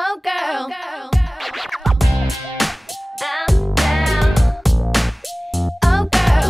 Oh, girl. Oh, girl.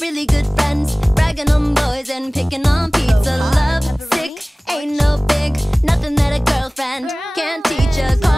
really good friends, bragging on boys and picking on pizza. Oh, Love sick, ain't no big, nothing that a girlfriend can't teach us.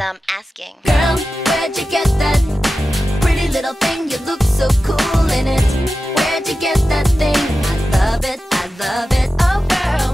them asking Girl, where'd you get that pretty little thing? You look so cool in it Where'd you get that thing? I love it, I love it Oh girl,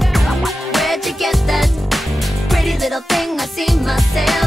where'd you get that pretty little thing? I see myself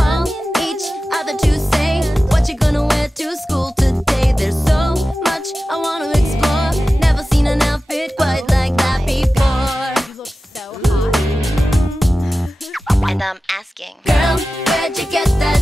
asking. Girl, where'd you get that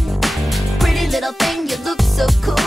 pretty little thing? You look so cool.